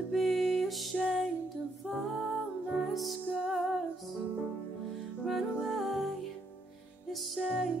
to be ashamed of all my scars. Run away, they say,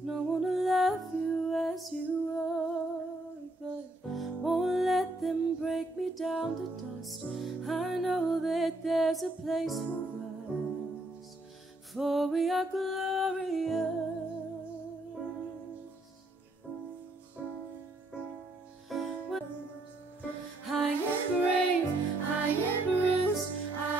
no one will love you as you are, but won't let them break me down to dust. I know that there's a place for us, for we are glorious.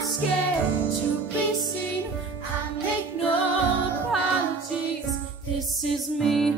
I'm scared to be seen. I make no apologies. This is me.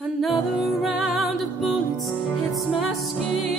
Another round of bullets hits my skin.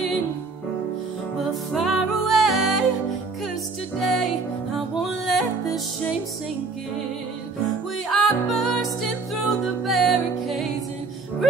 Shame sink in. We are bursting through the barricades and